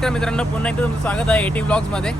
नमस्कार मित्रांनो पुन्हा एकदा तुमचं स्वागत आहे एटी ब्लॉग्समध्ये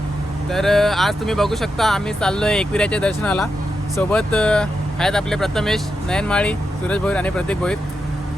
तर आज तुम्ही बघू शकता आम्ही चाललो आहे एकविराच्या दर्शनाला. सोबत आहेत आपले प्रथमेश नयनमाळी सूरज भोईर आणि प्रतीक भोईर.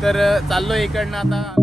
तर चाललो आहे इकडनं आता.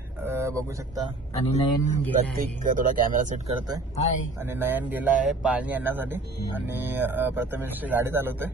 बघू शकता. आणि नयन प्रत्येक थोडा कॅमेरा सेट करतोय. हाय. आणि नयन गेला आहे पाणी आणण्यासाठी. आणि अ, प्रथमेश गाडी चालवतोय.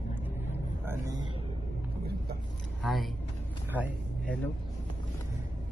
आणि हाय. हाय. हॅलो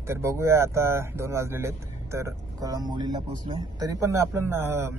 तर बघूया आता दोन वाजलेले आहेत. तर कळंबोलीला पोहोचलोय. तरी पण आपण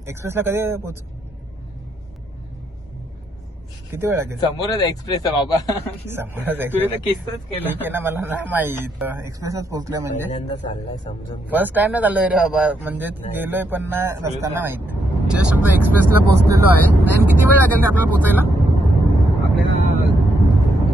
एक्सप्रेसला कधी पोहोच? किती वेळ लागेल समोरच एक्सप्रेस आहे बाबा. समोरच तुला. तर किस्साच केला. ना मला नाही माहीत. एक्सप्रेसच पोहोचलोय म्हणजे. पहिल्यांदा चाललाय समजून फर्स्ट टाइम ना चाललोय रे बाबा. म्हणजे गेलोय पण ना रस्त्याला माहीत. जस्ट आता एक्सप्रेसला पोहोचलेलो आहे. नाही किती वेळ लागेल रे आपल्याला पोहोचायला? आपल्याला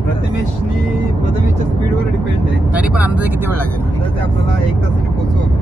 प्रथमेशनी प्रथमेशच्या स्पीडवर डिपेंड आहे. तरी पण अंदाजे किती वेळ लागेल? तर ते आपल्याला एक तासाने पोहोचव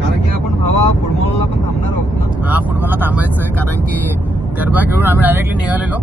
कारण की आपण हवा फुटबॉलला पण थांबणार आहोत ना. हा फुटबॉलला थांबायचं आहे कारण की गरबा घेऊन आम्ही डायरेक्टली निघालेलो.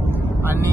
आणि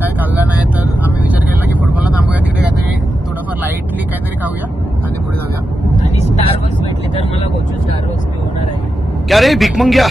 काय खाल्लं नाही तर आम्ही विचार केला की फुटबॉलला थांबूया तिकडे काहीतरी थोडंफार लाईटली काहीतरी खाऊया आणि पुढे जाऊया. आणि स्टार वॉर्स भेटले तर मला गोचू स्टार वॉर्स मी होणार आहे. क्या रे भीक मंग्या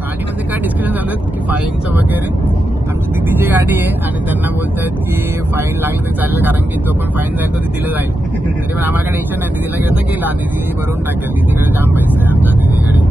गाडीमध्ये काय डिस्कशन झालं की फाईनचं वगैरे. आमची दिदीची गाडी आहे आणि त्यांना बोलतायत की फाईन लागली तरी चालेल कारण की जो पण फाईन जाईल तो दिदीला जाईल. तरी पण आम्हाला काही टेन्शन नाही. दिदीला घेता गेला दिदी भरून टाकेल. दिदीकडे जाम पैसे आमच्या दिदीकडे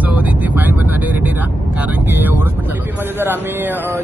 सो दिदी फाईन रेडी राहा. कारण की ओव्हरस्पीडमध्ये जर आम्ही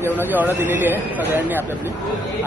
जेवणाची ऑर्डर दिलेली आहे सगळ्यांनी आपली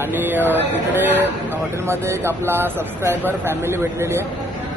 आणि तिकडे हॉटेलमध्ये एक आपला सबस्क्रायबर फॅमिली भेटलेली आहे.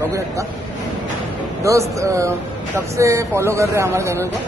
बघू शकता. दोस्त कब से फॉलो कर रहे हैं हमारे चैनल को.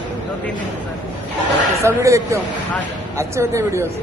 तो सब वीडियो देखते हो? अच्छे होते हैं वीडियोस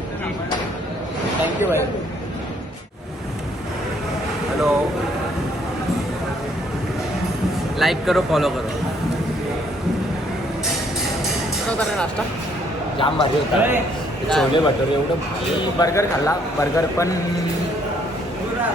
थैंक यू भाई हॅलो लाईक करो फॉलो करो. होता रे नाश्ता. जाम भारी होता. छोले भटुरे एवढं भारी. बर्गर खाल्ला. बर्गर पण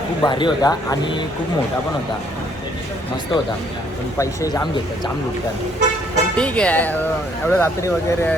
खूप भारी होता आणि खूप मोठा पण होता. मस्त होता. पण पैसे जाम घेतात जाम लुटतात पण ठीक आहे. एवढं रात्री वगैरे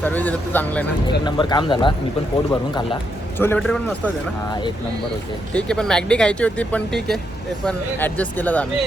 सर्विस देतात तर चांगलं आहे ना. एक नंबर काम झाला. मी पण पोट भरून खाल्ला. छोले भटुरे पण मस्त होते ना? हा एक नंबर होते. ठीक आहे पण मॅगडी खायची होती पण ठीक आहे. ते पण ॲडजस्ट केलं आम्ही.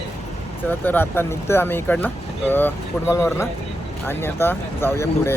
चला तर आता निघतोय आम्ही इकडनं फुटबॉलवरनं आणि आता जाऊया पुढे.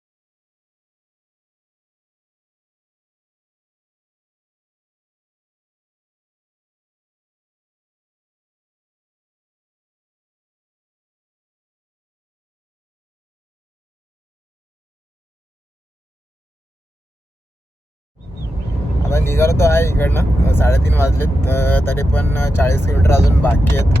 निघालो तो आहे इकडनं. साडेतीन वाजलेत. तरी पण चाळीस किलोमीटर अजून बाकी आहेत.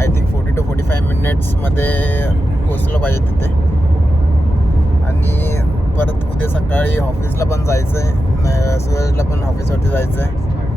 I think forty two forty five मिनिट्समध्ये पोचलो पाहिजे तिथे. आणि परत उद्या सकाळी ऑफिसला पण जायचं आहे सूरजला पण ऑफिसवरती जायचं आहे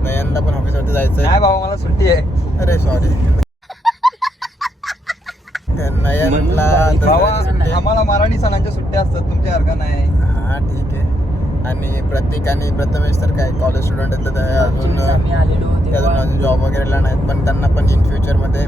नयनला पण ऑफिसवरती जायचं आहे नाही बाबा मला सुट्टी आहे. अरे सॉरी नयनला. आम्हाला मराठी सणांच्या सुट्ट्या असतात. तुमच्या सारखं नाही. हा ठीक आहे. आणि प्रत्येक आणि प्रथमेश तर काय कॉलेज स्टुडंट आहेत तर अजून आम्ही आलेलो ते अजून अजून जॉब वगैरेला नाहीत पण त्यांना पण इन फ्युचरमध्ये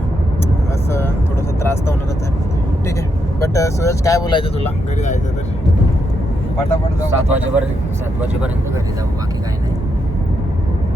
असं थोडंसं त्रास तर होणारच आहे. ठीक आहे बट सूरज काय बोलायचं तुला? घरी जायचं तर. पटापट जाऊ. सात वाजेपर्यंत सात वाजेपर्यंत घरी जाऊ बाकी काही नाही.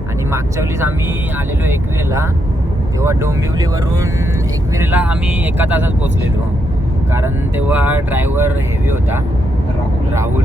आणि मागच्या वेळीच आम्ही आलेलो एकविरेला तेव्हा डोंबिवलीवरून एकविरेला आम्ही एका तासात पोचलेलो कारण तेव्हा ड्रायव्हर हेवी होता. राहुल.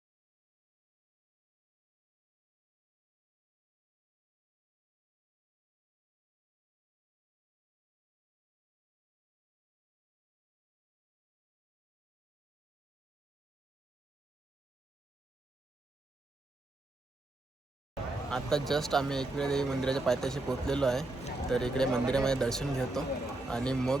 आता जस्ट आम्ही एकविरा देवी मंदिराच्या पायथ्याशी पोचलेलो आहे. तर इकडे मंदिरामध्ये दर्शन घेतो आणि मग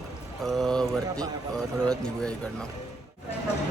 वरती अ, थोड्या वेळात निघूया इकडनं.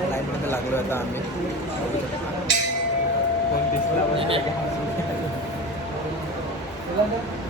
लाईनमध्ये लागलो आता आम्ही. कोण दिसला?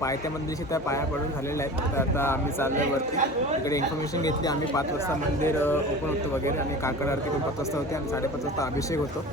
पायथ्या मंदिरशी त्या पाया पडून झालेल्या आहेत. तर आता आम्ही चाललो आहे वरती. इकडे इन्फॉर्मेशन घेतली आम्ही. पाच वाजता मंदिर ओपन होतं वगैरे. आणि काकड आरती पण पाच वाजता होते आणि साडेपाच वाजता अभिषेक होतो.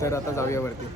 तर आता जाऊया वरती.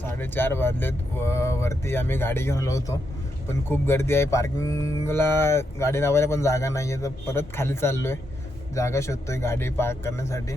साडेचार वाजलेत. व वरती आम्ही गाडी घेऊन आलो होतो. पण खूप गर्दी आहे. पार्किंगला गाडी लावायला पण जागा नाही आहे तर परत खाली चाललो आहे जागा शोधतो आहे गाडी पार्क करण्यासाठी.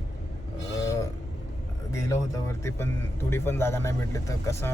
गेलो होतो वरती पण थोडी पण जागा नाही भेटली तर कसा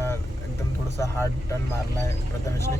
एकदम थोडासा हार्ड टर्न मारला आहे प्रथमेशने.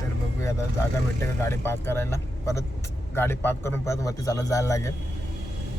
तर बघूया आता जागा भेटते का गाडी पार्क करायला. परत गाडी पार्क करून परत वरती चालत जायला लागेल.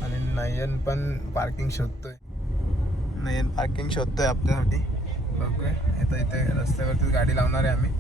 आणि नयन पण पार्किंग शोधतोय. नयन पार्किंग शोधतोय आपल्यासाठी. बघूया. आता इथे रस्त्यावरतीच गाडी लावणार आहे आम्ही.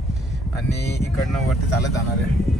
आणि इकडनं वरती चालत जाणार आहे.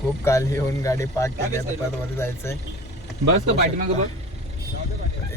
खूप काल येऊन गाडी पार्क केली आता परत वरती जायचं आहे बस तो पाठीमागं बघ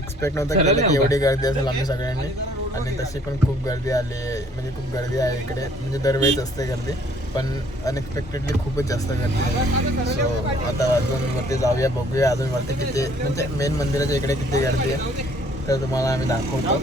एक्सपेक्ट नव्हतं केलं की एवढी गर्दी असेल आम्ही सगळ्यांनी. आणि तशी पण खूप गर्दी आली आहे. म्हणजे खूप गर्दी आहे इकडे. म्हणजे दरवेळेस असते गर्दी. पण अनएक्सपेक्टेडली खूपच जास्त गर्दी आहे. सो आता अजून वरती जाऊया बघूया अजून वरती किती म्हणजे मेन मंदिराच्या इकडे किती गर्दी आहे. तर तुम्हाला आम्ही दाखवतो.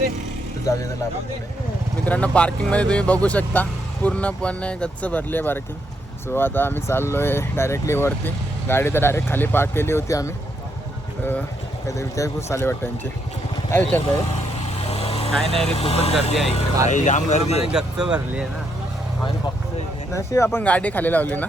तर जाऊया त्याला आपण मित्रांनो पार्किंगमध्ये तुम्ही बघू शकता. पूर्णपणे गच्च भरली आहे पार्किंग सो आता आम्ही चाललो आहे डायरेक्टली वरती. गाडी तर डायरेक्ट खाली पार्क केली होती आम्ही. काहीतरी विचारपूस चालू वाटतं त्यांची काय विचारताय? काय नाही रे खूपच गर्दी आहे इकडे. जाम गर्दी गच्च भरली आहे ना. नशीब आपण गाडी खाली लावली ना.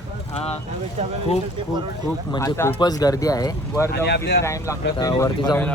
खूप खूप खूप म्हणजे खूपच गर्दी आहे. आणि आपल्याला टाइम लागतो. तर वरती जाऊन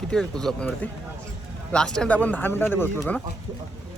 किती वेळ पोचू आपण वरती? लास्ट टाइम आपण दहा मिनिटामध्ये पोहोचलो होतो ना.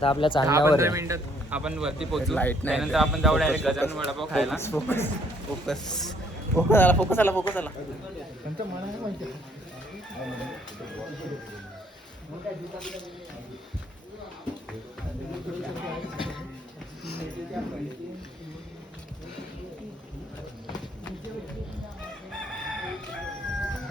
तर आपल्या दहा चालण्यावर पंधरा आहे. मिनिटात आपण वरती पोहोचू. लाइट नाही. त्यानंतर आपण जाऊ डायरेक्ट गजानन वडापाव खायला. फोकस फोकस फोकस आला फोकस आला फोकस आला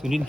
सुनील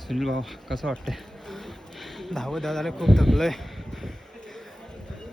सुनील भाऊ कसं वाटतंय? धावत आले खूप थकलोय.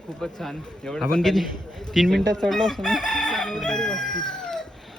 खूपच छान. एवढं आपण किती? तीन मिनिटात चढलो असतो ना?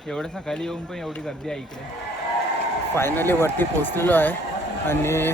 एवढं सकाळी येऊन पण एवढी गर्दी आहे इकडे. फायनली वरती पोचलेलो आहे. आणि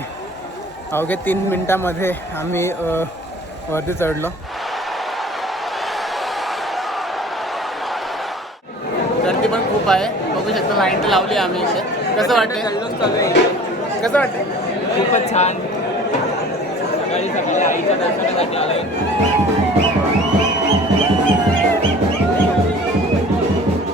अवघ्या तीन मिनटामध्ये आम्ही वरती चढलो. गर्दी पण खूप आहे. बघू शकता लाईन तर लावली आम्ही इथे. कसं आहे कसं वाटतंय? खूपच छान. सकाळी सकाळी आईच्या दर्शनासाठी आलोय.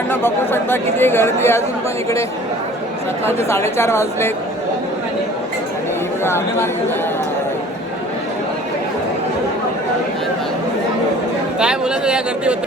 मित्रांनो बघू शकता किती गर्दी अजून पण इकडे. सकाळचे साडेचार वाजलेत. काय बोलायचं या गर्दी होत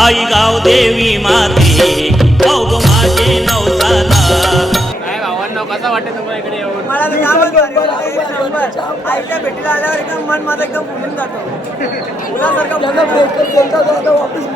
आई गाव देवी माते भाऊ माझे नवसाला. काय भावांना कसा वाटतं तुम्हाला इकडे येऊन? मला तर जामच भारी वाटलं. एक नंबर. आईच्या भेटीला आल्यावर एकदम मन माझं एकदम फुलून जातो. मुलासारखं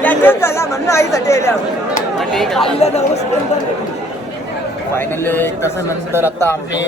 त्याच्याच झाला म्हणून आईसाठी आले आपण. ठीक आहे. फायनली एक तासानंतर आता आम्ही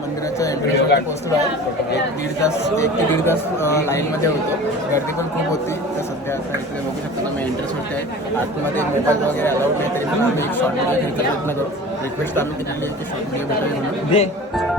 मंदिराच्या एंट्रीमध्ये पोहोचलो आहोत. एक दीड तास एक ते दीड तास लाईनमध्ये होतो. गर्दी पण खूप होती. तर सध्या असं इकडे बघू शकता ना मी एंट्रेस होते आहे. आतमध्ये मोबाईल वगैरे अलाउड नाही तरी मला आम्ही एक शॉर्ट व्हिडिओ प्रयत्न करू रिक्वेस्ट आम्ही दिलेली आहे की शॉर्ट व्हिडिओ भेटेल म्हणून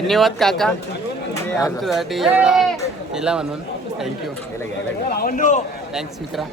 धन्यवाद काका. आमच्यासाठी एवढा केला म्हणून. थँक्यू थँक्स मित्रा.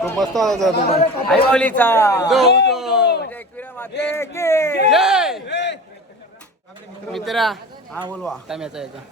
खूप मस्त होता तुम्हाला. आई माऊलीचा जय मित्रा. हा बोलवा. नाव काय?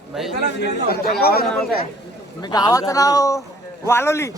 मी गावाचं नाव वालोली.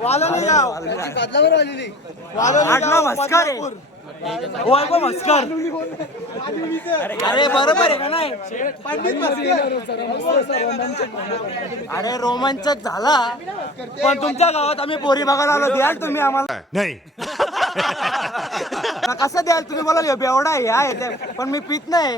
वालोली गाव. मस्कर आहे. वैभव मस्कर अरे बरोबर आहे का नाही? अरे रोमांचक झाला. पण तुमच्या गावात आम्ही पोरी बघायला आलो. द्याल तुम्ही आम्हाला? नाही. कसं द्याल तुम्ही? मला बेवडा आहे हा येते पण मी पित नाही.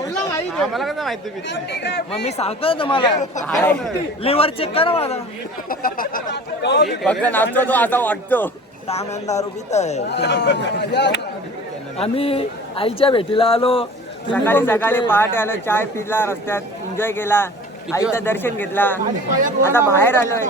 मला कसं माहिती मी मग मी सांगतो तुम्हाला. लिव्हर चेक करा मला फक्त नाचतो तो असा वाटतो दारू पित आम्ही आईच्या भेटीला आलो. सकाळी सकाळी. पहाटे आलो चाय पिला रस्त्यात एन्जॉय केला. आईचं दर्शन घेतला. आता बाहेर आलोय.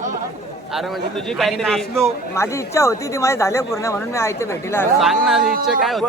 अरे म्हणजे तुझी काहीतरी माझी इच्छा होती ती माझी झाली पूर्ण म्हणून मी आईच्या भेटीला आलो. सांग ना इच्छा काय होती?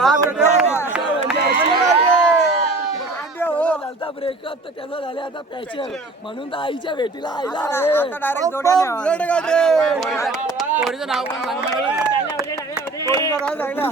ब्रेकअप तर त्याला झाले आता पॅचर म्हणून तर आईच्या भेटीला आईला आता आहे. डायरेक्ट जोड्याने पोरीचं नाव पण सांग ना.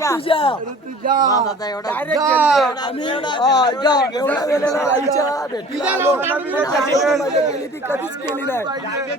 तुझ्या आता एवढा आम्ही हा, जा, एवढ्या वेळेला आईच्या भेटीला आलो. पण आईने मजा केली ती कधीच केली नाही.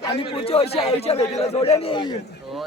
आणि पुढच्या वर्षी आईच्या भेटीला जोड्याने येईल.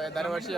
दरवर्षी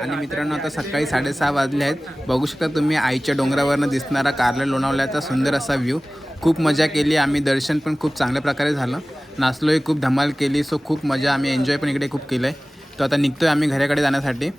आणि मित्रांनो आता सकाळी साडेसहा वाजले आहेत. बघू शकता तुम्ही आईच्या डोंगरावरनं दिसणारा कारला लोणावल्याचा सुंदर असा व्ह्यू खूप मजा केली आम्ही दर्शन पण खूप चांगल्या प्रकारे झालं. नाचलोही खूप धमाल केली सो खूप मजा आम्ही एन्जॉय पण इकडे खूप केलं आहे तो आता निघतोय आम्ही घराकडे जाण्यासाठी.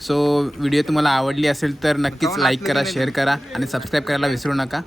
सो व्हिडिओ तुम्हाला आवडली असेल तर नक्कीच लाईक करा शेअर करा आणि सबस्क्राईब करायला विसरू नका.